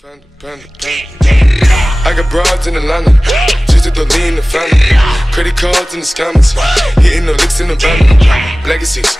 Panda, panda, panda. I got broads in Atlanta, just throw me in the family. Credit cards in the scammers, hitting the licks in the van. Legacies.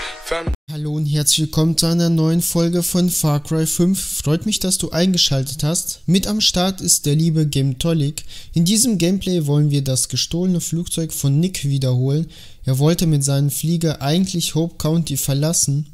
Hallo und herzlich willkommen zu einer neuen Folge von Far Cry 5. Freut mich, dass du eingeschaltet hast. Mit am Start ist der liebe Gametolik. In diesem Gameplay wollen wir das gestohlene Flugzeug von Nick wiederholen. Er wollte mit seinem Flieger eigentlich Hope County verlassen.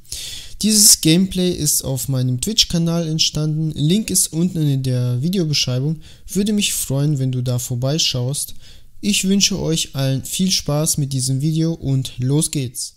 Dieses Gameplay ist auf meinem Twitch-Kanal entstanden. Link ist unten in der Videobeschreibung. Würde mich freuen, wenn du da vorbeischaust. Ich wünsche euch allen viel Spaß mit diesem Video und los geht's.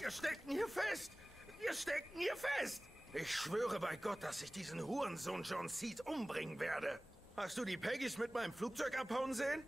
Wir stecken hier fest! Wir stecken hier fest! Ich schwöre bei Gott, dass ich diesen Hurensohn John Seed umbringen werde. Hast du die Peggys mit meinem Flugzeug abhauen sehen?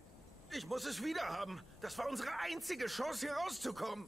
Ich muss es wieder haben. Das war unsere einzige Chance, hier rauszukommen.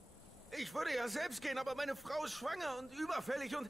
Ich würde ja selbst gehen, aber meine Frau ist schwanger und überfällig und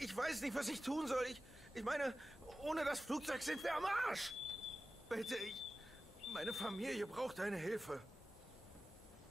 ich weiß nicht, was ich tun soll. Ich, ich meine, ohne das Flugzeug sind wir am Arsch. Bitte, ich... Meine Familie braucht deine Hilfe.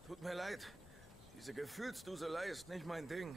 Tut mir leid. Diese Gefühlsduselei ist nicht mein Ding.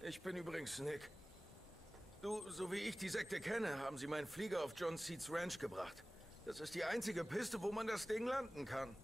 Ich bin übrigens Nick. Du, so wie ich die Sekte kenne, haben sie meinen Flieger auf John Seeds Ranch gebracht. Das ist die einzige Piste, wo man das Ding landen kann.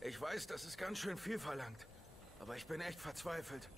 Ich weiß, das ist ganz schön viel verlangt. Aber ich bin echt verzweifelt.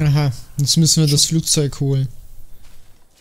Aha, jetzt müssen wir das Flugzeug holen.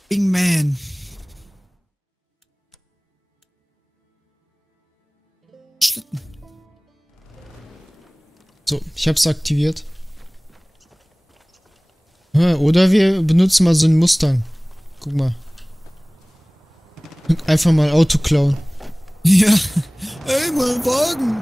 Big Man. Schlitten. So, ich hab's aktiviert. Oder wir benutzen mal so einen Mustang. Guck mal. Einfach mal Auto klauen. Ja. Ey, mein Wagen.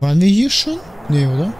Waren wir hier schon? Nee, oder?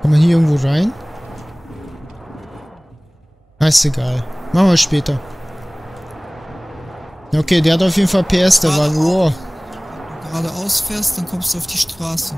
Kann man hier irgendwo rein? Ah, ist egal. Machen wir später. Okay, der hat auf jeden Fall PS, der Wagen. Wow. Wenn du geradeaus fährst, dann kommst du auf die Straße.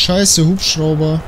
Scheiße, Hubschrauber.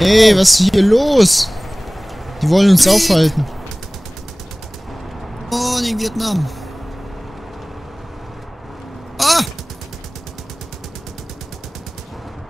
Ey, was ist hier los? Die wollen uns Krieg. aufhalten. Oh, in Vietnam. Ah!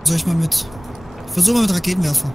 Soll ich mal mit... Ich versuche mal mit Raketenwerfer.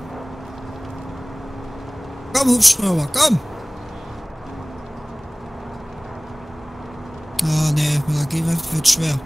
Komm, Hubschrauber, komm! Ah, nee, mit Raketenwerfer wird schwer.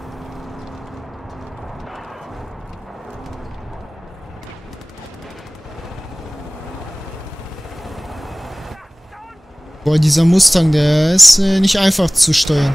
Boah, dieser Mustang, der ist äh, nicht einfach zu steuern.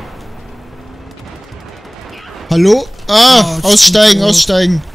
Hallo? Ah, bin aussteigen, aussteigen.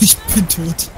Ich bin tot.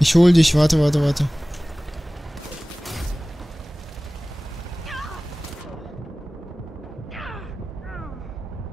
Ich hol dich, warte, warte, warte.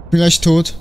Bin gleich tot.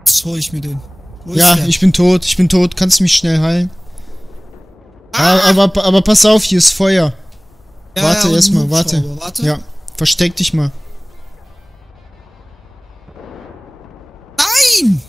Jetzt hol ich mir den. Wo Ja, ich bin tot, ich bin tot. Kannst du mich schnell heilen? Ah, aber, aber pass auf, hier ist Feuer. Ja, warte ja, erstmal, warte. Warte. Ja, versteck dich mal. Nein!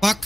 Fuck.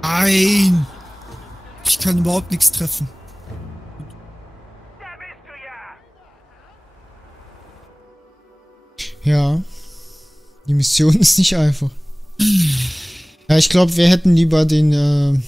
Nein! Ich kann überhaupt nichts treffen. Da bist du ja! Die Mission ist nicht einfach. Ja, ich glaube, wir hätten lieber den, äh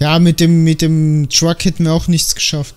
Ja, mit dem, mit dem Truck hätten wir auch nichts geschafft.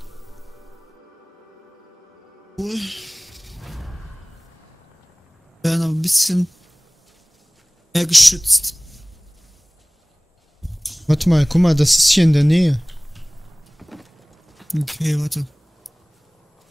Cool. Wir werden aber ein bisschen mehr geschützt. Warte mal, guck mal, das ist hier in der Nähe. Okay, warte.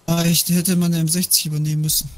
Ah, ich hätte meine M60 übernehmen müssen.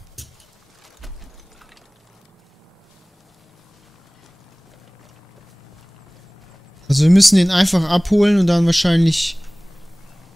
Also wir müssen den einfach abholen und dann wahrscheinlich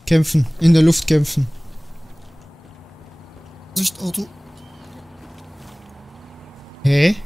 kämpfen. In der Luft kämpfen. Sicht Auto. Hä?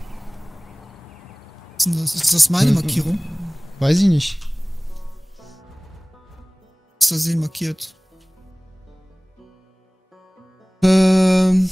Was ist denn das? Ist das meine Markierung? Weiß ich nicht. Ist das sehen markiert? Äh, Ähm.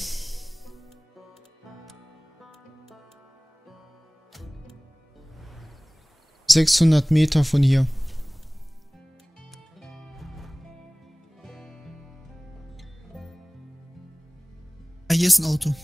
Sechshundert Meter von hier. Ah, hier ist ein Auto.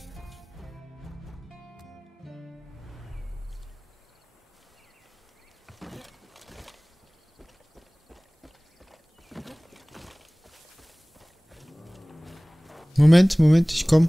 Moment, Moment, ich komm.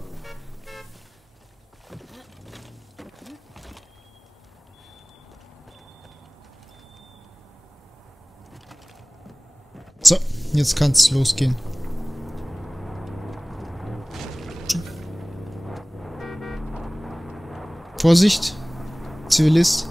Jetzt kann's losgehen. Vorsicht, Zivilist.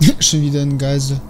Schon wieder ein Geisel.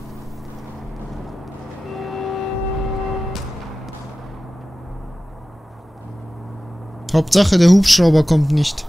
Hauptsache der Hubschrauber kommt nicht.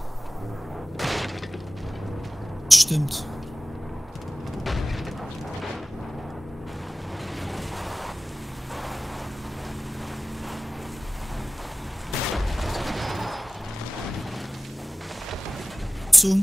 Stimmt. So.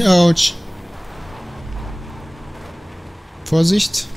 Autsch. Vorsicht.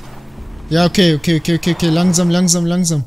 Ja, okay, okay, okay, okay, okay. Langsam, langsam, langsam.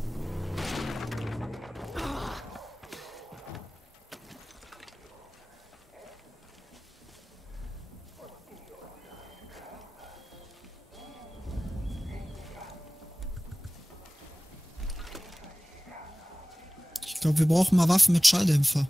Wir brauchen mal Waffen mit Schalldämpfer.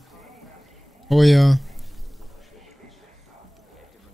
Oh ja.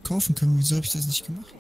Kaufen können. Wieso habe ich das nicht gemacht?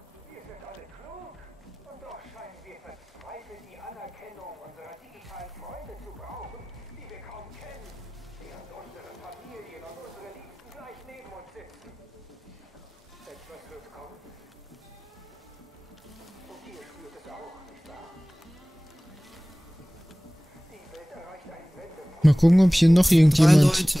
Mal gucken, ob hier noch Drei irgendjemand... Leute.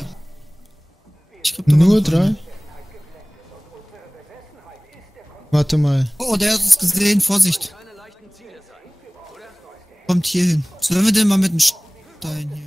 Ich glaub, Nur drei? Warte mal. Oh, der hat es gesehen. Vorsicht. Kommt hier hin. Sollen wir den mal mit dem Stein hier?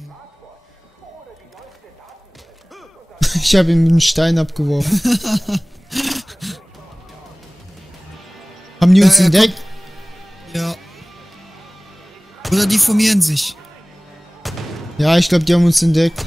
Ich habe ihm einen Stein abgeworfen. Haben die uns entdeckt? Ja. Oder die formieren sich. Ja, ich glaube, die haben uns entdeckt.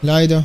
Leider.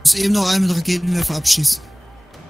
Muss eben noch einen mit Raketenwerfer abschießen.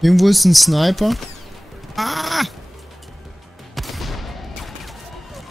Irgendwo ist ein Sniper. Ah!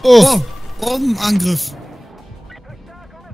Oh, Oh! Oben Angriff.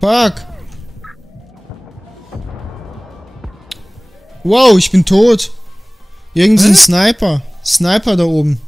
fuck. Wow, ich bin tot. Irgend so ein? Sniper. Sniper da oben.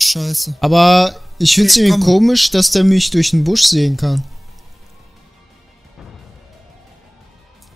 Scheiße. Aber ich finde es Okay, irgendwie komm. komisch, dass der mich durch den Busch sehen kann.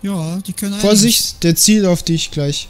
Ja, die können. Vorsicht, der zielt auf dich gleich.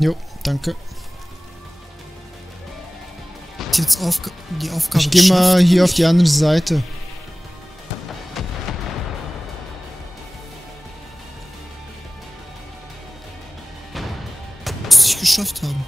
Jo, danke. Jetzt Aufga die Aufgabe Ich gehe mal hier auf die andere Seite. Geschafft haben.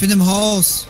Bin im Haus.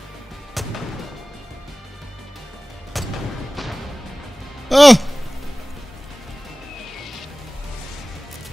Ah!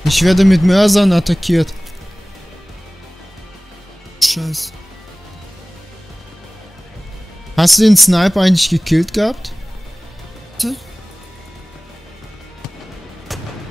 Ich werde mit Mörsern attackiert. Scheiße. Hast du den Sniper eigentlich gekillt gehabt?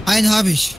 Einen habe ich.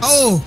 Au!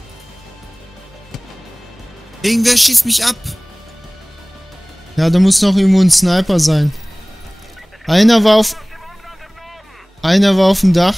Irgendwer schießt mich ab. Ja, da muss noch irgendwo ein Sniper sein. Einer war auf... Einer war auf dem Dach.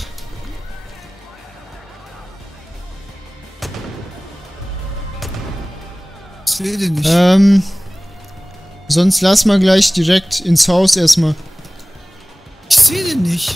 Ich sehe den nicht. Ähm... Sonst lass mal gleich direkt ins Haus erstmal. Ich sehe den nicht.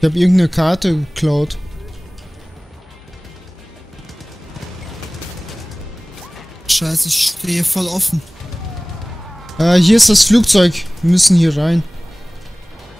Ich habe irgendeine Karte geklaut. Scheiße, ich stehe voll offen. Äh, hier ist das Flugzeug. Wir müssen hier rein.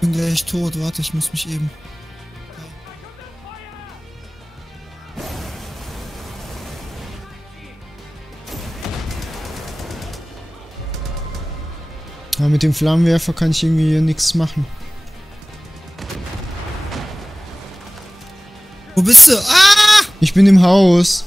Bin gleich tot. Warte, ich muss mich eben. Aber mit dem Flammenwerfer kann ich irgendwie hier nichts machen. Wo bist du? Ah! Ich bin im Haus.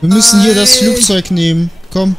Wir müssen hier das. Flugzeug nehmen. Komm.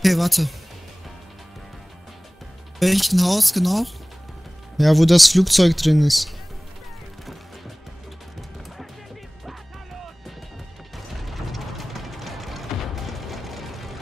Okay, warte. Welchen Haus genau? Ja, wo das Flugzeug drin ist.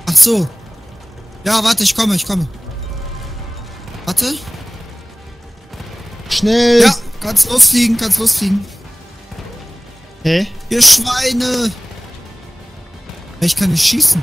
Ach so. Ja, warte, ich komme, ich komme. Warte. Schnell! Ja, kannst losfliegen, kannst losfliegen. Hä? Ihr Schweine! Ich kann nicht schießen.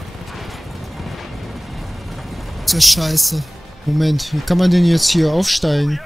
Ja scheiße. Moment, wie kann man denn jetzt hier aufsteigen?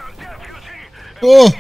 Oh!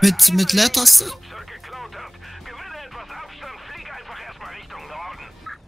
Mit, mit Leertaste?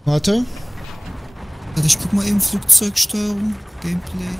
Warte. Warte, ich guck mal eben Flugzeugsteuerung, Gameplay.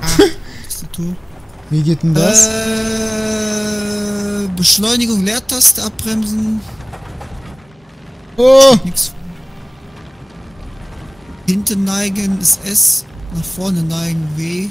Ah, Tastatur. Wie geht denn das? Äh, Beschleunigung, Leertaste, abbremsen, Oh! nix. Hinten neigen ist S, nach vorne neigen W,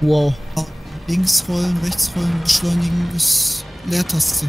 Wow. links rollen, rechts rollen, beschleunigen ist Leertaste.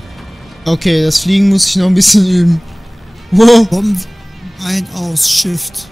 Okay, das Fliegen muss ich noch ein bisschen üben. Wow. Bomben ein, aus, Shift.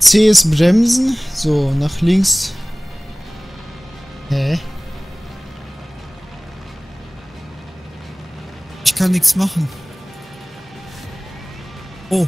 C ist bremsen. So, nach links. Hä? Ich kann nichts machen. Oh,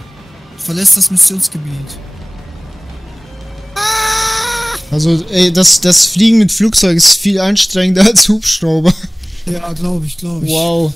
verlässt das Missionsgebiet. Also, ey, das, das Fliegen mit Flugzeug ist viel anstrengender als Hubschrauber. Ja, glaube ich, glaube ich. Wow.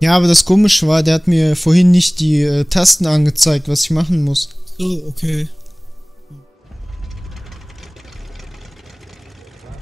Ja, aber das Komische war, der hat mir vorhin nicht die äh, Tasten angezeigt, was ich machen muss. So, okay.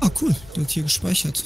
Ah, cool. Der hat hier gespeichert.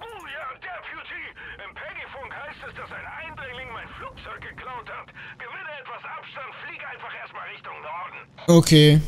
Oh ja, Deputy. Im Peggyfunk heißt es, dass ein Eindringling mein Flugzeug geklaut hat. Gewinne etwas Abstand, flieg einfach erstmal Richtung Norden. Okay.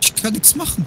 Ich kann nichts machen.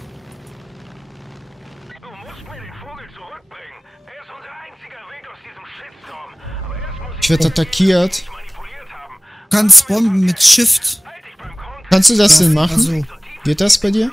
Du musst mir den Vogel zurückbringen. Er ist unser einziger Weg aus diesem Shitstorm. Aber erst muss Ich werde attackiert. dich manipuliert haben. Du kannst Bomben mit Shift. Halt Kannst du das Ja, denn machen? also- Geht das bei dir?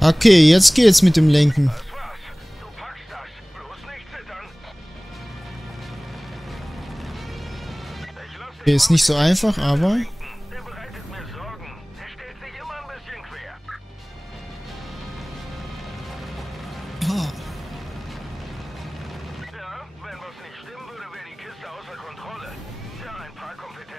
Okay, jetzt geht's mit dem Lenken.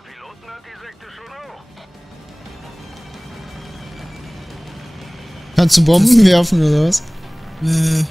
Piloten hat die Sekte schon auch. Kannst du Bomben werfen oder was? Äh,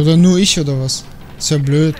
Oder nur ich oder was? Ist ja blöd.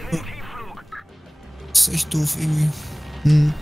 Echt doof irgendwie. Hm.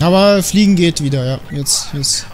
Aber fliegen geht wieder, ja. Jetzt, jetzt,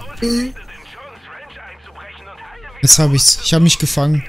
jetzt habe ich's. Ich habe mich gefangen.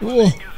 Fickern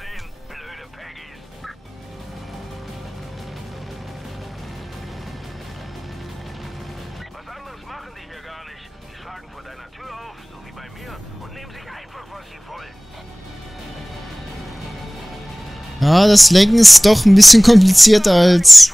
Ja, das Lenken ist doch ein bisschen komplizierter als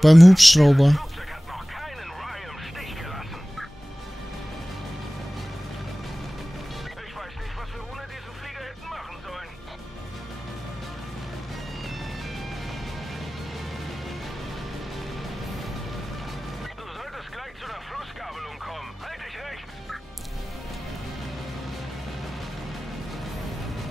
War ja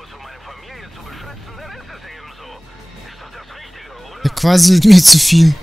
muss, um meine Familie zu beschützen, dann ist es eben so. Ist doch das Richtige, oder? Der quasselt mir zu viel.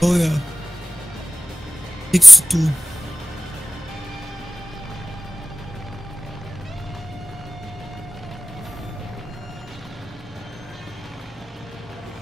Oh ja. Nichts zu tun.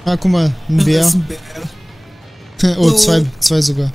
Ah, guck mal, ein Bär. ist ein Bär. oh, Oh. zwei, zwei sogar.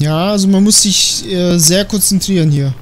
Ja, also man muss sich äh, sehr konzentrieren hier.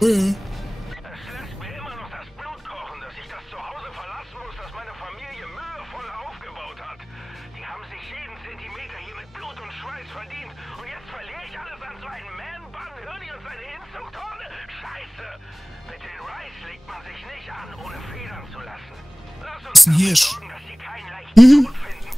Ja. Es lässt mir immer noch das Blut kochen, dass ich das Zuhause verlassen muss, das meine Familie mühevoll aufgebaut hat. Die haben sich jeden Zentimeter hier mit Blut und Schweiß verdient. Und jetzt verliere ich alles an so einen Man-Bun, Hirni und seine Inzuchthorne? Ist ein Hirsch. finden.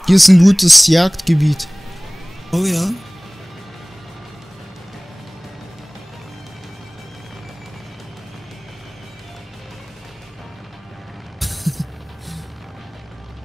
Hier ist ein gutes Jagdgebiet. Oh ja.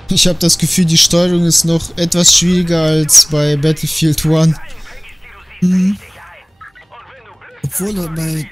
Ich habe das Gefühl, die Steuerung ist noch etwas schwieriger als bei Battlefield 1. Mhm. Obwohl er bei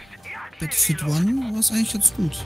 Battlefield 1 war es eigentlich ganz gut.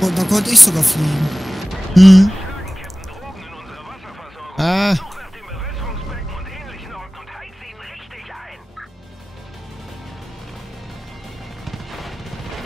Oh, da konnte ich sogar fliegen. Wasserversorgung. Ah, Such nach dem Bewässerungsbecken und ähnlichen Orten und heiz ihn richtig ein.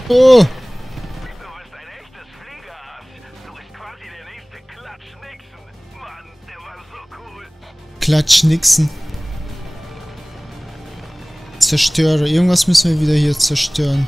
oh. Klatsch Nixon. Zerstöre. Irgendwas müssen wir wieder hier zerstören.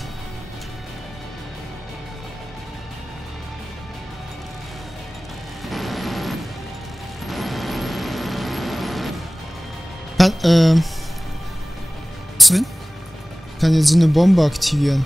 So eine Bombe aktivieren.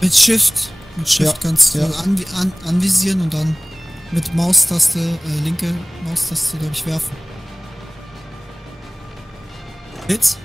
Mit Shift. Mit Shift Ja, kannst du ja. anvi an anvisieren und dann mit Maustaste, äh, linke Maustaste, glaube ich, werfen. Jetzt?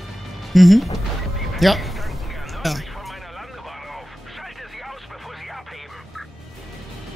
Mhm. Ja, Ja. Ich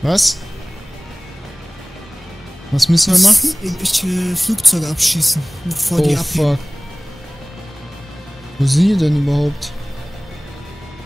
was? Was müssen wir machen? Irgendwelche Flugzeuge abschießen, bevor die Oh abheben. fuck. Wo sind die denn überhaupt?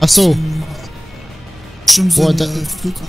Ach so, Bestimmt so Boah, da- Flughafen.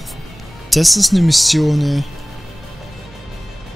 das ist eine Mission, ey.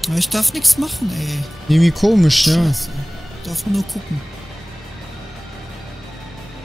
Aber ich darf nichts machen, ey. Irgendwie komisch, ja. Scheiße. Ich darf nur gucken.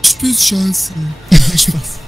Spiel's scheiße. Spaß.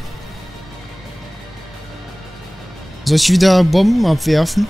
Soll ich wieder Bomben abwerfen?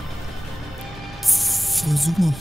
Versuch mal.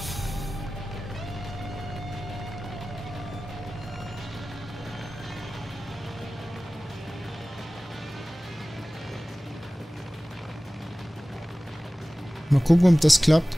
Mal gucken, ob das klappt.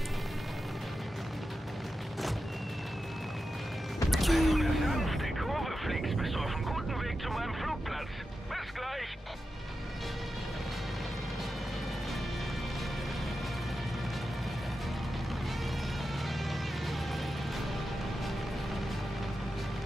Wenn du sanft die Kurve fliegst, bist du auf einem guten Weg zu meinem Flugplatz. Bis gleich.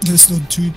Da ist noch ein Typ.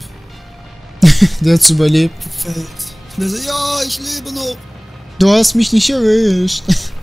Der hat's überlebt. Fällt. Und der so, ja, ich lebe noch. Du hast mich nicht erwischt.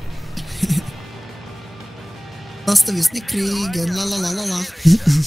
Was, du wirst nicht kriegen. Lalalala. Ich zeig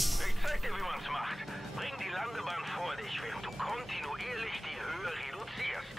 dir, wie man's macht. Bring die Landebahn vor dich, während du kontinuierlich die Höhe reduzierst.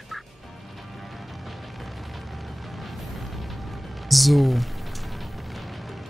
So.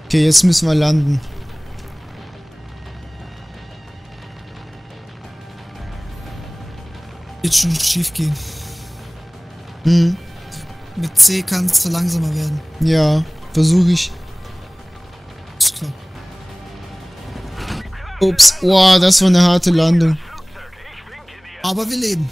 Okay, jetzt müssen wir landen. Wird schon schief gehen. Hm. Mit C kannst du langsamer werden. Ja, versuche ich. Klar. Ups. Wow, das war eine harte Landung. Aber wir leben.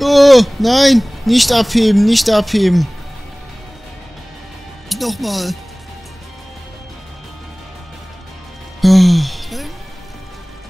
Oh, nein. Nicht abheben, nicht abheben. Nochmal.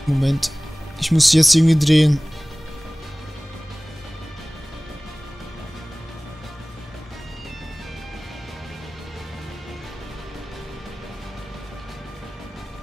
Moment. Ich muss jetzt irgendwie drehen.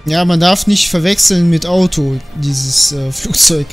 Ja, man darf nicht verwechseln mit Auto, dieses äh, Flugzeug.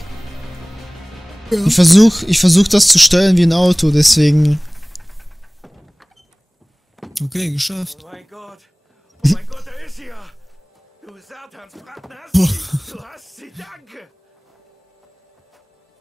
Ich versuch, ich versuch das zu steuern wie ein Auto, deswegen. Okay, geschafft. Oh mein Gott. Oh mein Gott, da ist ja. Du Satansbraten hast sie. Du hast sie, danke.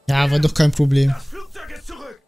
Ja, war doch kein Problem. Das Flugzeug ist zurück.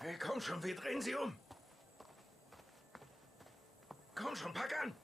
Hey, komm schon, wir drehen sie um. Komm schon, pack an.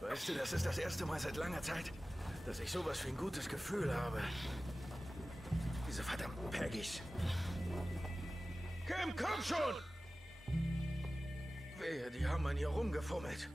Weißt du, das ist das erste Mal seit langer Zeit, dass ich sowas wie ein gutes Gefühl habe. Diese verdammten Peggys. Kim, komm schon! Wehe, die haben an ihr rumgefummelt.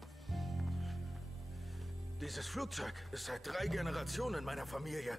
Dieses Flugzeug ist seit drei Generationen in meiner Familie.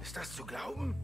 Ist das zu glauben?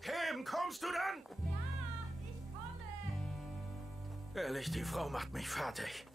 Kim, kommst du dann? Ja, ich komme. Ehrlich, die Frau macht mich fertig.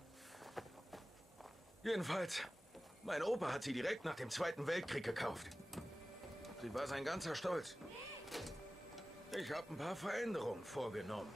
Jedenfalls, mein Opa hat sie direkt nach dem Zweiten Weltkrieg gekauft. Sie war sein ganzer Stolz. Ich habe ein paar Veränderungen vorgenommen.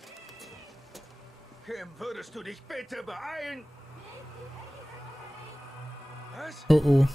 Kim, würdest du dich bitte beeilen? Was? Oh oh.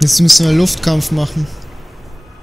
Jetzt müssen wir Luftkampf machen.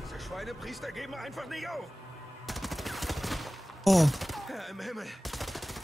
Diese Schweinepriester geben einfach nicht auf. Oh, Herr im Himmel.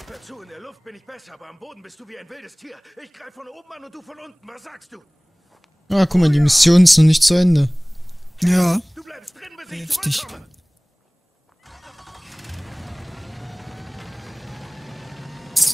Hör zu, in der Luft bin ich besser, aber am Boden bist du wie ein wildes Tier. Ich greife von oben an und du von unten. Was sagst du? Ah, guck mal, die Mission ist noch nicht zu Ende. ja. Du bleibst drin, bis ich Heftig.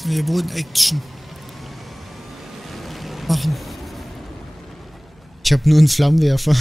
Wir wurden Action. Machen. Ich habe nur einen Flammenwerfer.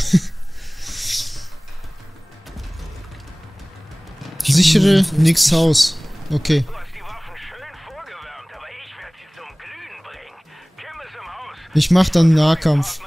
Sichere nix Haus. Okay. Du hast die Waffen schön vorgewärmt, aber ich werde sie zum Glühen bringen. Kim ist im Haus. Ich mach dann Nahkampf.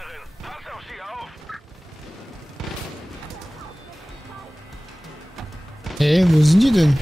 Hey, wo sind die denn?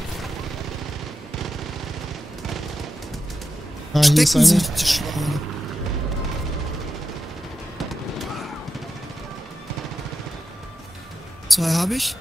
Ah, hier ist Stecken eine. sich. Zwei habe ich.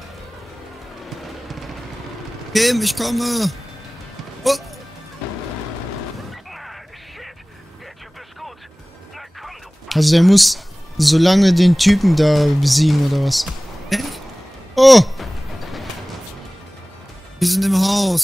Kim, ich komme. Oh, shit, der Typ ist gut. Na komm, du Also der muss so lange den Typen da besiegen oder was? Hä? Oh!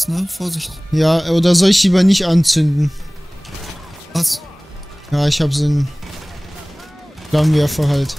Im Haus, ne? Vorsicht. Ja, oder soll ich lieber nicht anzünden? Was? Ja, ich habe so einen Flammenwerfer halt.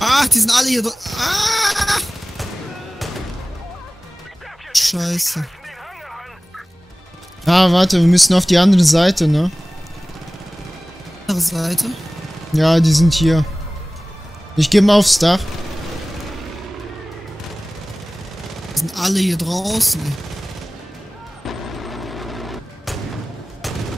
Ach, die sind alle hier drin. Ah! Scheiße. Ah, warte, wir müssen auf die andere Seite, ne? Andere Seite. Ja, die sind hier. Ich gehe mal aufs Dach. Die sind alle hier draußen.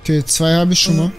Okay, zwei habe ich schon mal.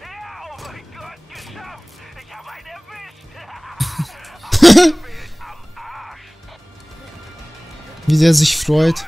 Ja, mein Gott, geschafft. Ich habe einen erwischt. Am Arsch. Wie der sich freut.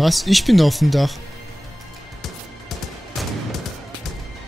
Was? Ich bin auf dem Dach.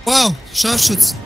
Wow, Scharfschützen.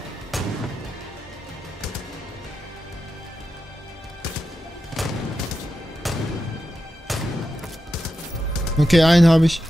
Okay, einen habe ich.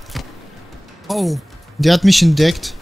Oh, Der hat mich entdeckt.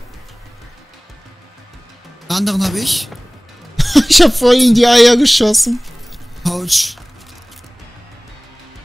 den anderen habe ich. ich habe voll in die Eier geschossen. Autsch.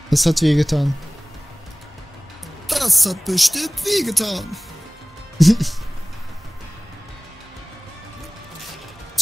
Das hat wehgetan. Das hat bestimmt wehgetan. Ist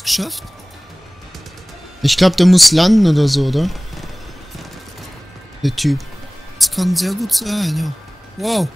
geschafft? Ich glaube, der muss landen oder so, oder? Der Typ. Das kann sehr gut sein, ja. Wow.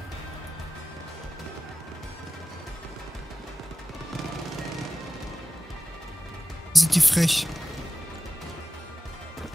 sind die frech.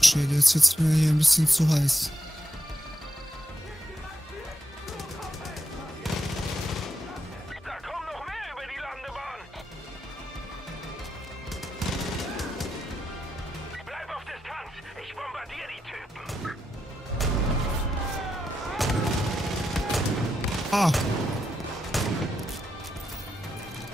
Schäde, jetzt wird's mir hier ein bisschen zu heiß.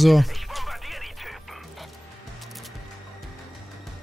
So,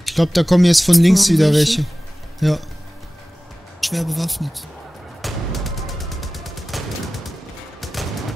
Ich glaube, da kommen jetzt von links wieder welche. Ja. schwer bewaffnet.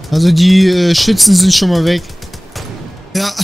Also die äh, Schützen sind schon mal weg. Ja, Okay,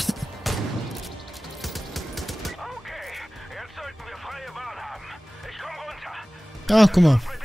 jetzt sollten wir freie Wahl haben. Ich komm runter. Ah, guck mal.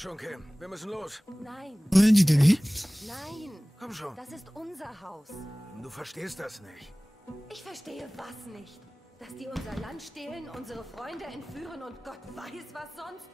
Schon, Kim. Wir müssen los. Nein, wo wollen die denn hin? nein. Komm schon. Das ist unser Haus. Du verstehst das nicht. Ich verstehe was nicht. Dass die unser Land stehlen, unsere Freunde entführen und Gott weiß was sonst.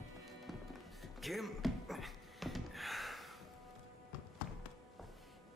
Kim,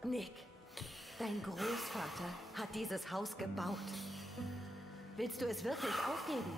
Nick, dein Großvater hat dieses Haus gebaut. Willst du es wirklich aufgeben?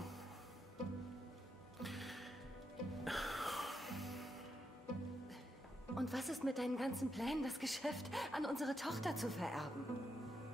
Und was ist mit deinen ganzen Plänen, das Geschäft an unsere Tochter zu vererben?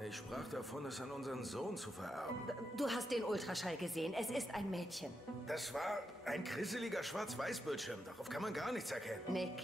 ich sprach davon, es an unseren Sohn zu vererben. Du hast den Ultraschall gesehen. Es ist ein Mädchen. Das war ein krisseliger Schwarz-Weiß-Bildschirm. Darauf kann man gar nichts erkennen. Nick,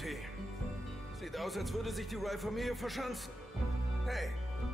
Deputy. Sieht aus, als würde sich die Wright-Familie verschanzen. Hey,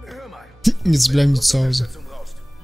hör mal. Jetzt bleiben wir zu Hause.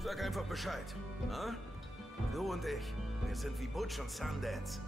Sag einfach Bescheid. Na? Du und ich, wir sind wie Butch und Sundance.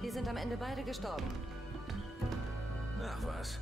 Wir sind am Ende beide gestorben. Ach was.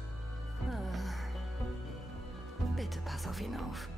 Bitte pass auf ihn auf.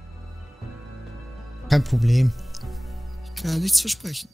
Kein Problem. Ich kann ja nichts versprechen.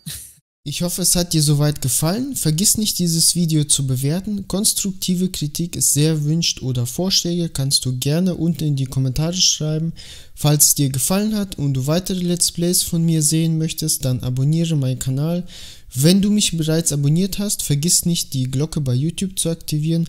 Ich hoffe, es hat dir soweit gefallen. Vergiss nicht, dieses Video zu bewerten. Konstruktive Kritik ist sehr erwünscht oder Vorschläge kannst du gerne unten in die Kommentare schreiben. Falls es dir gefallen hat und du weitere Let's Plays von mir sehen möchtest, dann abonniere meinen Kanal. Wenn du mich bereits abonniert hast, vergiss nicht, die Glocke bei YouTube zu aktivieren.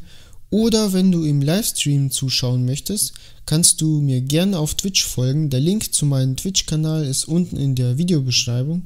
Oder wenn du im Livestream zuschauen möchtest, kannst du mir gerne auf Twitch folgen. Der Link zu meinem Twitch-Kanal ist unten in der Videobeschreibung.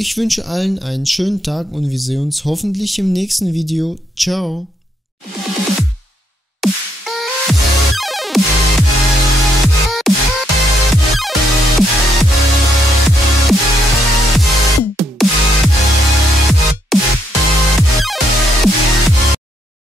Ich wünsche allen einen schönen Tag und wir sehen uns hoffentlich im nächsten Video. Ciao!